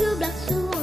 Blue Black Swan.